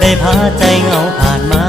ได้พาใจเหงาผ่านมา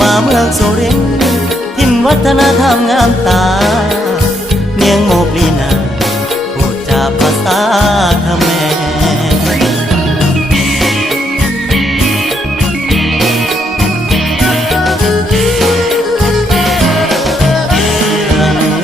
มาเมืองสุรินทร์ทิมวัฒนธรรมงามตา เนียงโมกลีนาพูดจาภาษาเขมร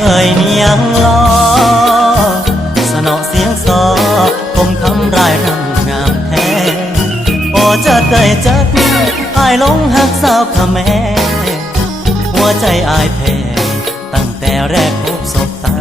เอ่ยเนียงลอ อจะได้จักอายหลงหักสาวขะแม่หัวใจอายแพ้ตั้งแต่แรกพบศบตา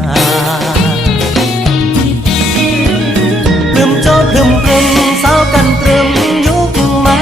พรึมโจพรึมพรึมสาวกันตรึมยุคใหม่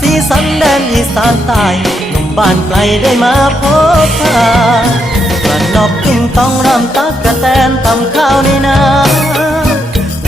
สีสันแดนอีสานใต้หนุ่มบ้านไกลได้มาพบพากระนอบกึ่งต้องรำตักกระแตนตำข้าวในนา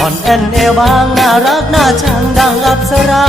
อ่อนแอนเอวบางน่ารักน่าชังดังอับสรา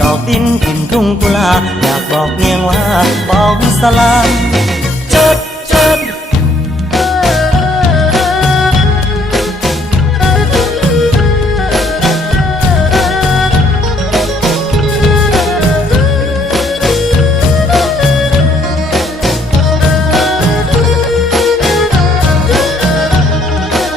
ดอกดินถิ่นทุ่งกุลาอยากบอกเนียงว่าบอกสลา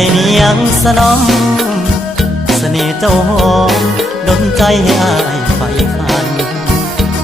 ยเนียงสนอมเสน่ห์เจ้าหอมดนใจให้อายไฟฟัน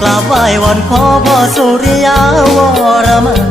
กราบไหว้วอนขอพ่อสุริยาวรมัน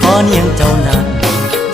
ขอเนียงเจ้านั้น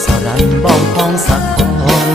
สรันบ้องพองสักคน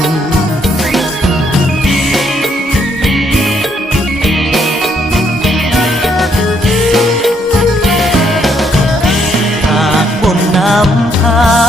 หากบุญนำพา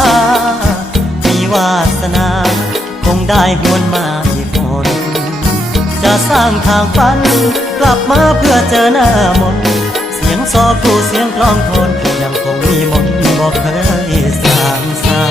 ได้หวนมาอีกคนจะสร้างทางฝัน กลับมาเพื่อเจอหน้ามน เสียงซอครูเสียงกลองทนยังคงมีมนต์บอกเคยสางสา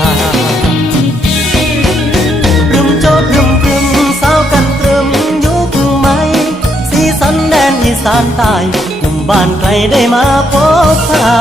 พรึมโจพรึมพรึมสาวกันตรึมยุคใหม่สีสันแดนอีสานใต้หนุ่มบ้านไกลได้มาพบพา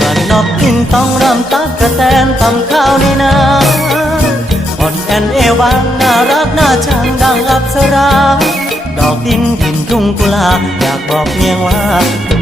กระนอบกินต้องรำตักกระแตนตำข้าวในนา บางน่ารักน่าชังดังอับสรา ดอกดินถิ่นทุ่งกุลา อยากบอกเมียงว่า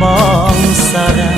บองสรา